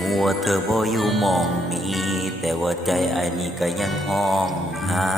หัวเธอบ่อยู่มองนี้แต่ว่าใจไอ้นี่ก็ยังห้องหา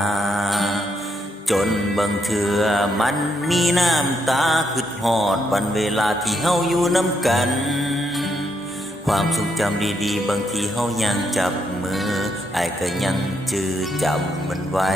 จนบางเถื่อมันมีน้ำตาขึ้นหอดวันเวลาที่เฮาอยู่น้ำกัน ความทรงจำดีๆ บางทีเฮายังจับมือไอ้ก็ยังจือจำมันไว้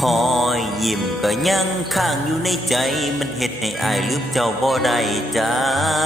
หอยยิ้มก็ยังข้างอยู่ในใจ มันเฮ็ดให้อายลืมเจ้าบ่ได้จั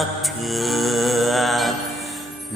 กเถื่อ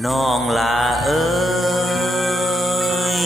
น้องลาเอ้ย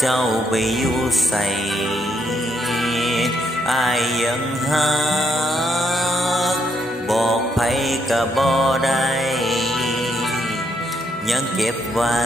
เจ้าไปอยู่ใส่อายยังหักบอกไผก็บ่ได้ ยังเก็บไว้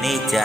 ในใจ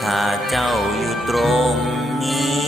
ถ้าเจ้าอยู่ตรงนี้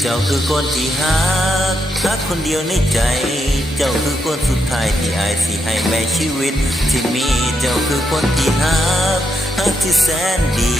เจ้าคือคนที่ฮัก ฮักคนเดียวในใจ เจ้าคือคนสุดท้ายที่อายสิให้แม่ชีวิต ที่มีเจ้าคือคนที่ฮักฮักที่แสนดี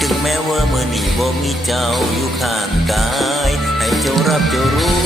ถึงแม้ว่าเมื่อนี้บ่มีเจ้าอยู่ข้างกาย ให้เจ้ารับเจ้ารู้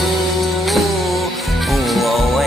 หูเอาไว้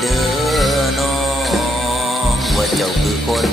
เด้อน้องว่าเจ้าคือคน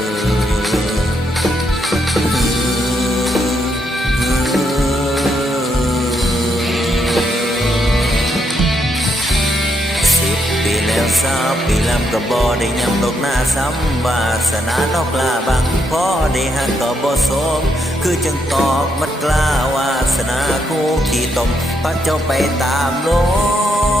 ปีแล้วสาวปีลำก็บ่ได้ยำดอกหน้าซ้ำวาสนานอกลาบางพอได้หักก็บ่สม คือจังตอกมัดกล้าวาสนาคู่ขี่ตมพัดเจ้าไปตามลม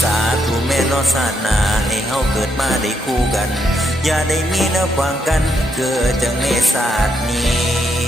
สาธุแม่นอสานาให้เฮาเกิดมาได้คู่กัน อย่าได้มีนวขวางกัน เกิดจังในศาสตร์นี้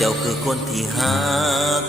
เจ้าคือคนที่หา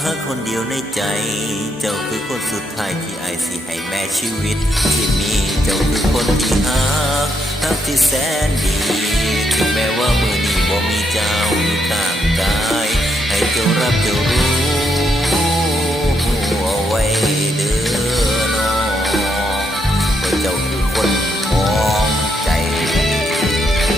ค่าคนเดียวในใจ เจ้าคือคนสุดท้ายที่ไอสิให้แม่ชีวิต ที่มีเจ้าคือคนที่หาทักที่แสนดีถึงแม้ว่ามือนี้บ่มีเจ้าอยู่ข้างกาย ให้เจ้ารับเจ้ารู้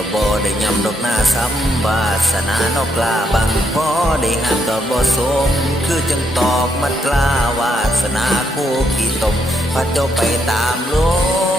ก็บ่ได้ยำดอกหน้าซ้ำวาสนานอกกลาบังพอได้หักก็บ่สม คือจังตอกมันกล้าวาสนาคู่ขี้ตมพัดเจ้าไปตามล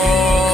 ม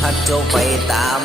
พัดเจ้าไปตาม